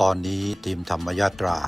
ตอนนี้ทีมธรรมยาตรา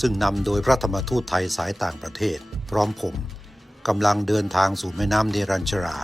ซึ่งนำโดยพระธรรมทูตไทยสายต่างประเทศ พร้อมผมกำลังเดินทางสู่แม่น้ำเนรัญชรา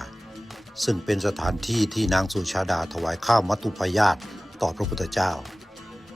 ซึ่งเป็นสถานที่ที่นางสุชาดาถวายข้าวมัตุพยาตต่อพระพุทธเจ้า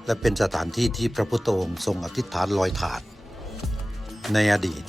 และเป็นสถานที่ที่พระพุทธองค์ทรงอธิษฐานลอยถาด ในอดีต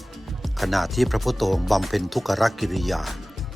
ขณะที่พระพุทธองค์บำเพ็ญทุกขกิริยา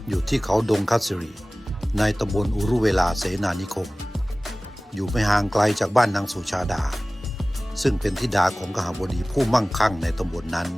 อยู่ที่เขาดงคัตสิริในตำบลอุรุเวลาเสนานิคม อยู่ไม่ห่างไกลจากบ้านนางสุชาดา ซึ่งเป็นธิดาของกหบดีผู้มั่งคั่งในตำบลนนั้น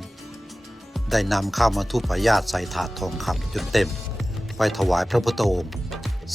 ได้นำข้าวมาทุปายาตใส่ถาดทองคำจนเต็ม ไปถวายพระพุทธองค์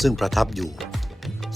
ซึ่งประทับอยู่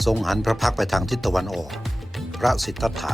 ทรงหันพระพักไปทางทิศตะวันออก พระสิทธัตถะ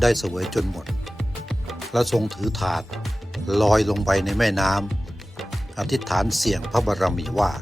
ได้เสวยจนหมด และทรงถือถาดลอยลงไปในแม่น้ำอธิษฐานเสี่ยงพระบารมีว่า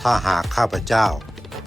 ถ้าหากข้าพเจ้า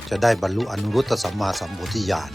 จะได้บรรลุอนุรุตตสัมมาสัมโพธิญาณ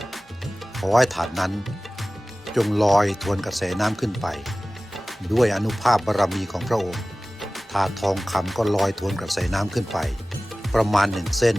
ขอให้ถาดนั้น จงลอยทวนกระแสน้ำขึ้นไป ด้วยอนุภาพบารมีของพระองค์ถาดทองคำก็ลอยทวนกระแสน้ำขึ้นไป ประมาณหนึ่งเส้น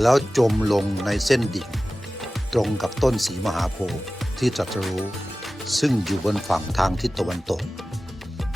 แล้วจมลงในเส้นดิ่ง ตรงกับต้นสีมหาโพธิ์ที่ตรัสรู้ ซึ่งอยู่บนฝั่งทางทิศตะวันตก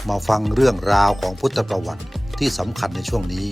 มาฟังเรื่องราวของพุทธประวัติที่สำคัญในช่วงนี้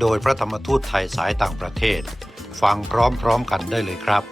โดยพระธรรมทูตไทยสายต่างประเทศ ฟังพร้อมๆกันได้เลยครับ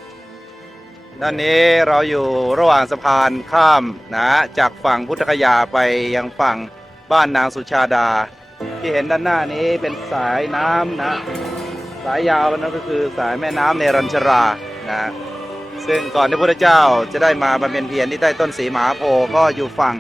ด้านนี้เราอยู่ระหว่างสะพานข้ามนะจากฝั่งพุทธคยาไปยังฝั่งบ้านนางสุชาดา ที่เห็นด้านหน้านี้เป็นสายน้ำนะ สายยาวนั่นก็คือสายแม่น้ำเนรัญชรานะซึ่งก่อนที่พระเจ้าจะได้มาบำเพ็ญเพียรที่ใต้ต้นสีมหาโพก็อยู่ฝั่ง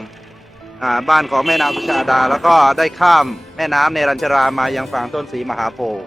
บ้านของแม่นางสุชาดา แล้วก็ได้ข้ามแม่น้ำเนรัญชรามายังฝั่งต้นสีมหาโพธิ์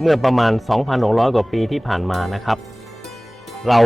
เมื่อประมาณ 2,600 กว่าปีที่ผ่านมานะครับ เรา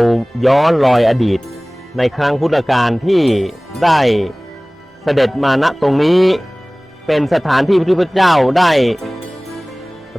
ย้อนรอยอดีตในครั้งพุทธกาลที่ได้เสด็จมาณตรงนี้เป็นสถานที่พระพุทธเจ้าได้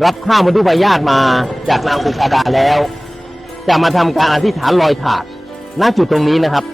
รับข้าวมทุปายาตมาจากนางสุชาดาแล้ว จะมาทำการอธิษฐานลอยถาดณจุดตรงนี้นะครับ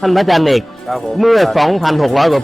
ท่านพระอาจารย์เอกครับผมเมื่อ 2,600 กว่า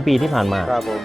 2,600 ปีที่ผ่านมาครับผม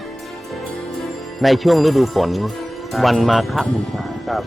ในช่วงฤดูฝนครับวันมาฆบูชา ครับ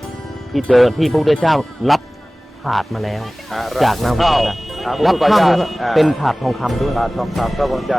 ที่เจอที่พระพุทธเจ้ารับถาดมาแล้ว อ่จากนางสุเข้าชาดาอ่รับข้าวผู้มาประหยัดอ่าเป็นถาดทองคำด้วยถาดทองคำก็บนใจ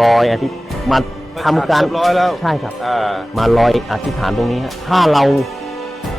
ลอยอธิษมาทำการเรียบร้อยแล้วใช่ครับ อ่ามาลอยอธิษฐานตรงนี้ฮะถ้าเรา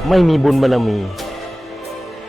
ไม่มีบุญบารมี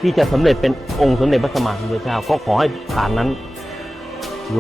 ที่จะสำเร็จเป็นองค์สมเด็จพระสัมมาสัมพุทธเจ้า ก็ขอให้ฐานนั้น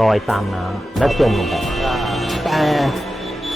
ลอยตามน้ำและจมลงไป อ่า แต่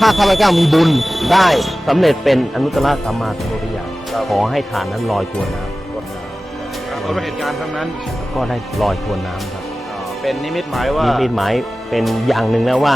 ถ้าข้าพเจ้ามีบุญได้สำเร็จเป็นอนุตตรสัมมาสัมพุทธญาณครับขอให้ฐานนั้นลอยทวนน้บนน้ำปรากฏว่าเหตุการณ์ครั้งนั้นำก็ได้ลอยทวนน้ำครับอ่าเป็นนิมิตหมายว่ามีมีหมายเป็นอย่างหนึ่งแล้วว่า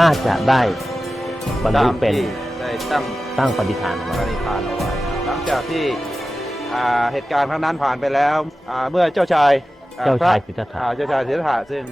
น่าจะได้บรรลุตามเป็นที่ได้ตั้งตั้งปฏิฐานปมาณิธานเอาไว้หลังจากที่อ่าเหตุการณ์ครั้งนั้นผ่านไปแล้วอ่าเมื่อเจ้าชายอ่เจ้าชายพระสิทธัตถะ อ่าเจ้าชายสิทธัตถะซึ่ง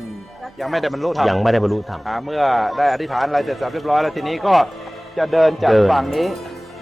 ยังไม่ได้บรรลุธรรมยังไม่ได้บรรลุธรรมอ่าเมื่อได้อธิษฐานอะไรเสร็จสับเรียบร้อยแล้วทีนี้ก็จะเดินจากเดิน ฝั่งนี้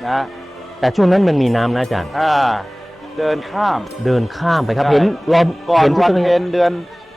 นะแต่ช่วงนั้นมันมีน้ำนะอาจารย์ อ่าเดินข้าม เดินข้ามไปครับ ใช่ เห็นรอบก่อนเห็นทุกวันตรงเพ็นี้ญเดือน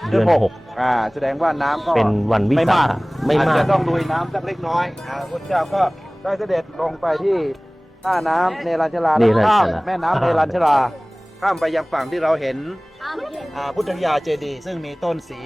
เดือนหกอ่าแสดงว่าน้ำก็ เป็นวันวิไม่สามากขะไม่อาจมาก จะต้องลุยน้ำสักเล็กน้อยอ่าพระเจ้าก็ได้เสด็จลงไปที่ท่าน้ำเนรัญชราเนแล้วรัญชราข้ามแม่น้ำเนรัญชราข้ามไปยังฝั่งที่เราเห็น อ่าพุทธยาเจดีย์ซึ่งมีต้นสี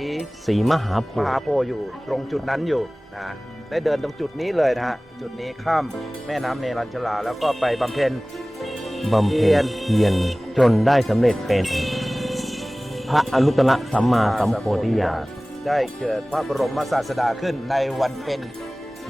สีมหาโพมหาธิ์โพธิ์อยู่ตรงจุดนั้นอยู่นะได้เดินตรงจุดนี้เลยนะฮะจุดนี้ข้ามแม่น้ำเนรัญชราแล้วก็ไปบำเพ็ญ บำเพ็ญเพียรจนได้สำเร็จเป็น พระอนุตตรสัมมาสัมโพธิญาณได้เกิดพระบรมศาสดาขึ้นในวันเพ็ญ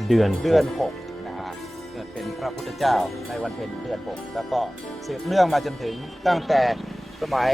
เดือนเดือนหกนะฮะเกิดเป็นพระพุทธเจ้าในวันเพ็ญเดือนหกแล้วก็สืบเนื่องมาจนถึงตั้งแต่สมัย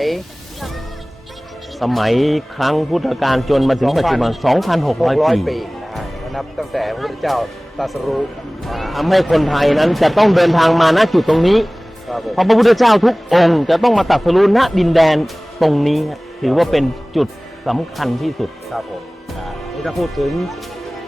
สมัยครั้งพุทธกาลจนมาถึงปัจจุบัน 2,600 ปี600ปีนะฮะนับตั้งแต่พระพุทธเจ้าตรัสรู้อ่าทำให้คนไทยนั้นจะต้องเดินทางมาณจุดตรงนี้ ครับผม เพราะพระพุทธเจ้าทุกองค์จะต้องมาตรัสรู้ณดินแดนตรงนี้ฮะถือว่าเป็นจุดสำคัญที่สุดครับผมอ่านี่ถ้าพูดถึง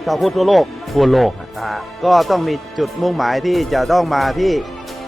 ชาวพุทธทั่วโลกทั่วโลกฮะนะฮะก็ต้องมีจุดมุ่งหมายที่จะต้องมาที่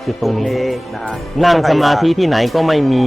จุดตรงนี้จุดนะฮะนั่งสมาธิที่ไหนก็ไม่มี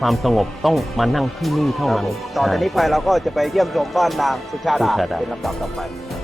ความสงบต้องมานั่งที่นี่เท่าครับนั้นผมต่อจากนี้ไปเราก็จะไปเยี่ยมชมบ้านนางสุชาดาสุชาดาเป็นลำดับต่อไปค